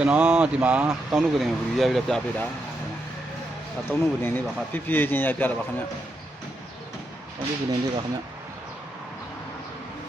ကျွန်တော်ဒီမှာတောင်းနုကရင်ကိုရိုက်ပြီးတော့ပြပေးတာဒါတောင်းနုကရင်လေးပါခင်ဗျဖြည်းဖြည်းချင်းရိုက်ပြတာပါခင်ဗျတောင်းနုကရင်လေးပါခင်ဗျ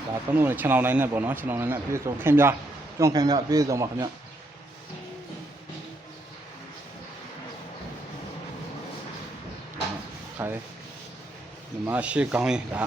ဒါတောင်းနုကရင်ခြံအောင်နိုင်နဲ့ပေါ့နော်ခြံအောင်နိုင်နဲ့အပြည့်စုံခင်ဗျာကျွန်းခင်ဗျာအပြည့်စုံပါခင်ဗျခိုင်ဒီမှာရှေ့ကောင်းရင်ဒါ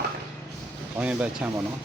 ကောင်းရင်ပဲချမ်းပေါ့နော်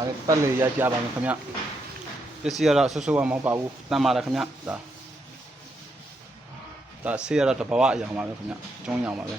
ဒါလည်းတက်လေရိုက်ကြပါမယ်ခင်ဗျပစ္စည်းကတော့ဆွဆွကမဟုတ်ပါဘူးတန်ပါတယ်ခင်ဗျဒါဒါဆေးရတော့တဘဝအရောင်ပါပဲခင်ဗျကျုံးရောင်ပါပဲ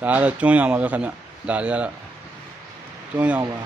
ဒါကတော့ကျုံးရောင်ပါပဲခင်ဗျဒါတွေကတော့ကျုံးရောင်ပါ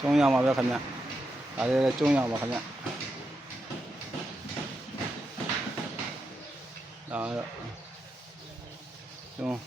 ကျုံးရောင်ပါပဲခင်ဗျဒါတွေလည်းကျုံးရောင်ပါခင်ဗျဒါကတော့ ကျွန်တော်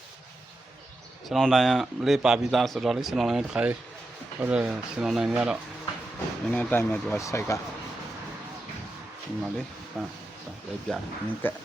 ကျွန်တော်တိုင်းကလေးပါပြီးသားဆိုတော့လေကျွန်တော်တိုင်းတစ်ခါလေးဟုတ်တယ်ကျွန်တော်တိုင်းကတော့နည်းနည်းတိုင်းမဲ့သူကစိုက်ကဒီမှာလေပန်းစာလေးပြမြင်းကက်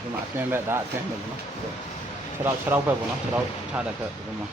ဒီမှာအပြင်းပဲဒါအပြင်းပဲနော်ခြေတော့ခြေတော့ပဲပေါ့နော်ခြေတော့ထားတဲ့ကဒီမှာ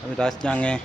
အဲ့ဒါကျန်ငယ်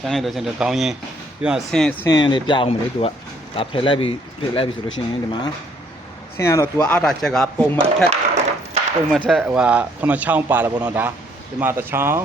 ကျန်ရလို့ချင်းတော့ကောင်းရင် ပြီးတော့ဆင်းဆင်းလေးပြအောင်မလို့သူကဒါဖယ်လိုက်ပြီးဖယ်လိုက်ပြီးဆိုလို့ရှိရင်ဒီမှာဆင်းရတော့သူကအာတာချက်ကပုံမှန်ထက်ပုံမှန်ထက်ဟိုဟာခုနှစ်ချောင်းပါတယ်ပေါ့နော်ဒါဒီမှာတစ်ချောင်း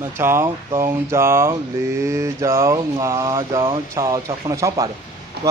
နှစ်ချောင်းသုံးချောင်းလေးချောင်းငါးချောင်းခြောက်ချောင်းခုနှစ်ချောင်းပါတယ်သူက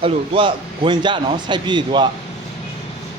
အဲ့လိုသူကဂွင်ကြနော်စိုက်ပြီးသူက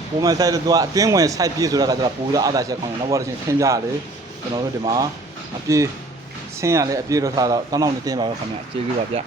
ပုံမှန်စိုက်တော့သူကအတင်းဝင်စိုက်ပြီးဆိုတော့ကသူကပူတော့အာတာချက်ခေါင်းတော့ဘောလို့ချင်းခင်းကြရလေကျွန်တော်တို့ဒီမှာအပြေး ဆင်းရလဲအပြေတော့ထားတော့တောင်းတောင်းနေတင်းပါပဲခင်ဗျကျေးဇူးပါဗျ